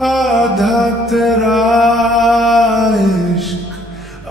आधा तेरा इश्क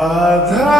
आधा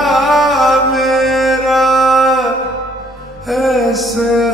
मेरा ऐसे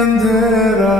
अंधेरा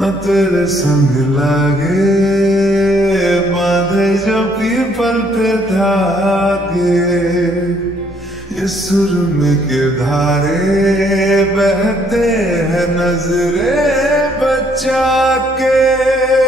न तेरे संग लागे, बांधे जो पीपल पे धागे। ये सुरम के धारे बहते हैं नजरे बचा के।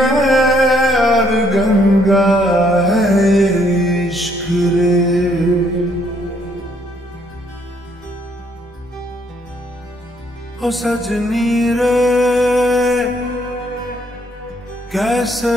जोगी गंगा है ओ सजनी रे कैसे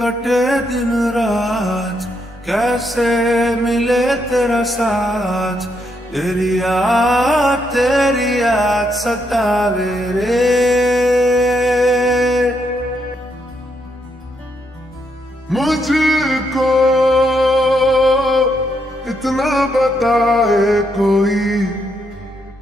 कटे दिन रात कैसे मिले तेरा साथ तेरी याद तेरी याद सतावे रे मुझको इतना बताए कोई?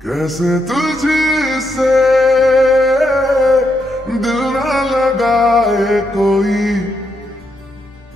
कैसे तुझसे दिल ना लगाए कोई?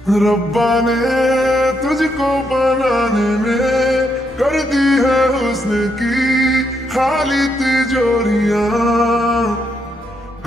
रब्बा ने तुझको बनाने में कर दी है उसने की खाली तिजोरिया।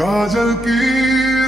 काजल की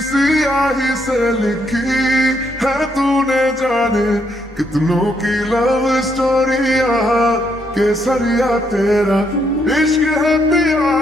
सियाही से लिखी है तूने जाने कितनों की लव स्टोरिया केसरिया तेरा इश्क है पिया।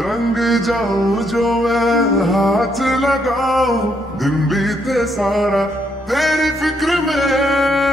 रंग जाऊँ जो मैं हाथ लगाऊँ, दिन बीते सारा तेरी फ़िक्र में।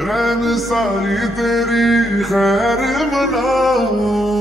रैन सारी तेरी खैर मनाऊं।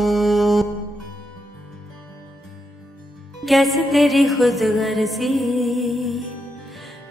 कैसे तेरी खुद गर्जी?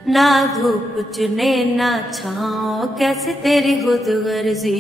ना धूप चुने ना छाओ कैसे तेरी खुद गर्जी?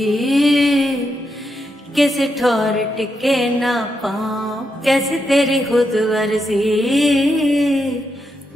कैसे ठोर टिके ना पाओ कैसे तेरी खुद गर्जी?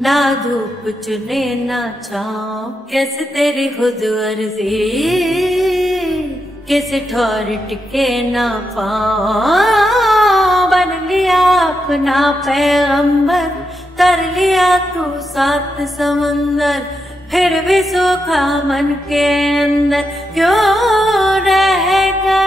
ना धूप चुने ना छाओ कैसे तेरी खुद गर्जी? कैसे ठोर टिके ना पाओ बन लिया अपना पैगंबर। तर लिया तू सात समंदर, फिर भी सूखा मन के अंदर क्यों रहेगा?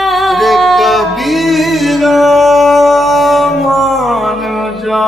कबीरा मान जा।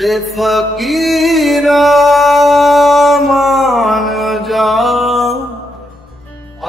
रे फकीरा, मान जा।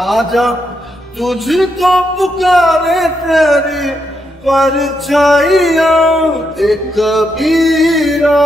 आजा तुझको पुकारे तेरी परछाइया एक कबीरा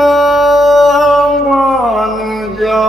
मान जा।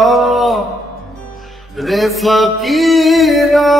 रे फकीरा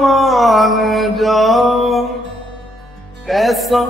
मान जा। कैसा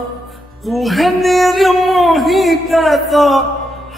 तू है निर्मोही, कैसा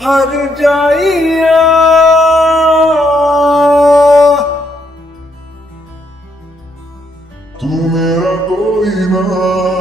हर जाइया। तू मेरा कोई ना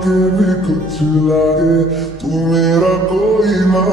के भी कुछ लागे, तू मेरा कोई ना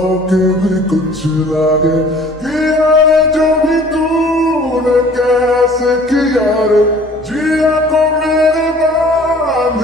हो के भी कुछ लागे। किया जो भी तूने कैसे किया रे, जिया को मेरे बाँध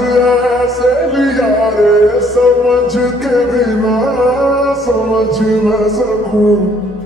ऐसे लिया रे। समझ के भी ना समझ मैं सकूँ,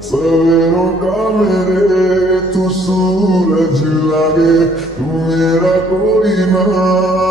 सवेरों का मेरे तू सूरज लागे। मेरा कोई ना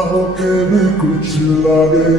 हो के भी कुछ लागे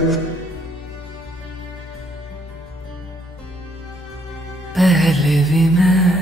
पहले भी मैं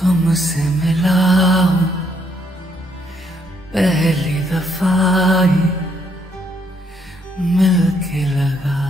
तुमसे मिला हूँ। पहली दफ़ा ही मिल के लगा।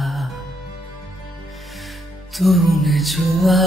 तूने जुआ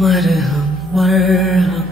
मरहम मरहम,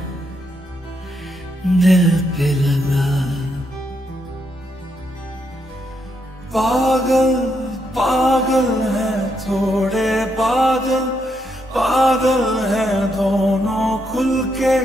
दिल पे लगा। पागल पागल है थोड़े बादल बादल है दोनों खुल के,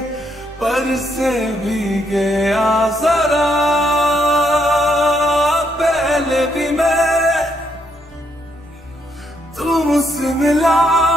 पर से भी गया जरा। पहले भी मैं तुमसे मिला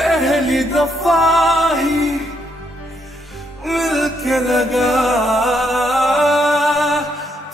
पहली दफ़ा ही मिल के लगा।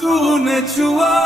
तूने छुआ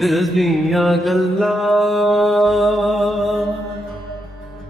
दिया गल्ला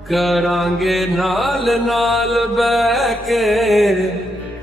करांगे नाल नाल बह के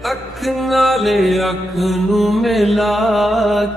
अख नाले अख नू मिला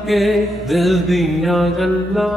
के। दिल दिया गल्ला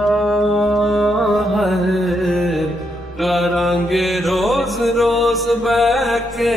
करांगे रोज रोज बह के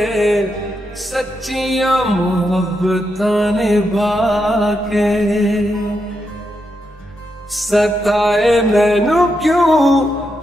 सच्चियाँ मोहब्बत निभा के। सताए मैनू क्यों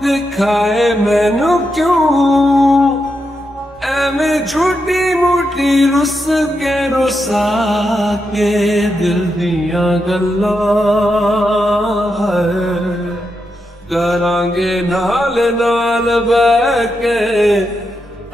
दिखाए मैनू क्यों ਐਵੇਂ ਝੂਠੀ ਮੂਠੀ ਰੁੱਸ ਕੇ ਰੁਸਾ ਕੇ ਦਿਲ ਦੀਆਂ ਗੱਲਾਂ ਹੈ ਕਰਾਂਗੇ ਨਾਲ ਨਾਲ ਬਹਿ ਕੇ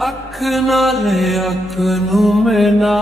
ਅੱਖ ਨਾਲ ਅੱਖ ਨੂੰ ਮਿਲਾ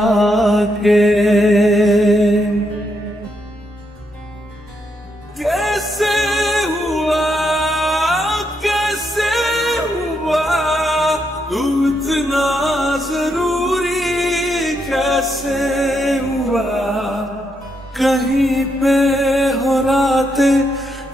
ਕੇ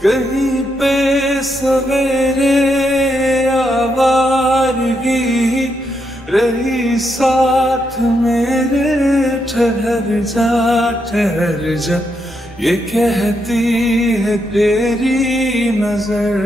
कहीं पे सवेरे आवारगी रही साथ मेरे, ठहर जा ठहर जा। ये कहती है तेरी नज़र।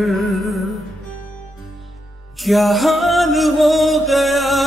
क्या हाल हो गया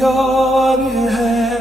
और है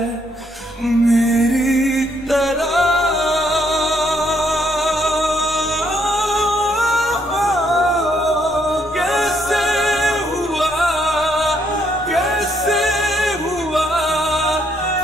मेरी तरह। कैसे हुआ कैसे हुआ,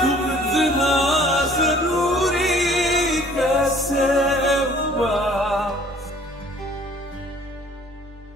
तुम इतना ज़रूरी कैसे हुआ?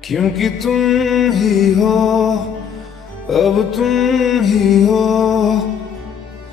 क्योंकि तुम ही हो अब तुम ही हो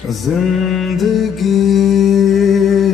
ज़िंदगी,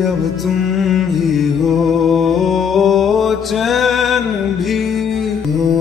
अब तुम ही हो चैन भी हो।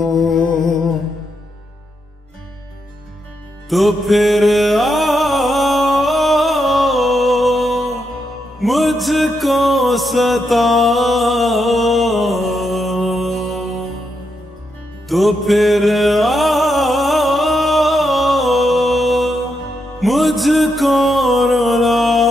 तो फिर आओ, मुझको सताओ। तो फिर आओ मुझको रुलाओ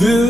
दिल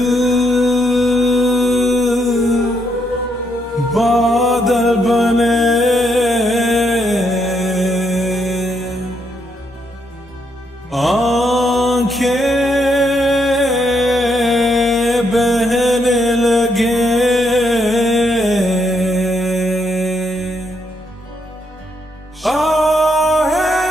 बादल बने आँखें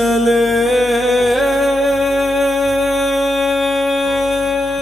चले।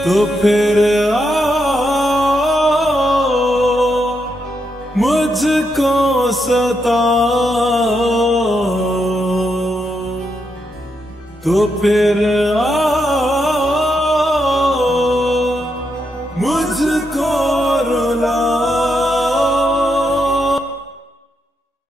तो फिर आओ मुझको सताओ। तो फिर आ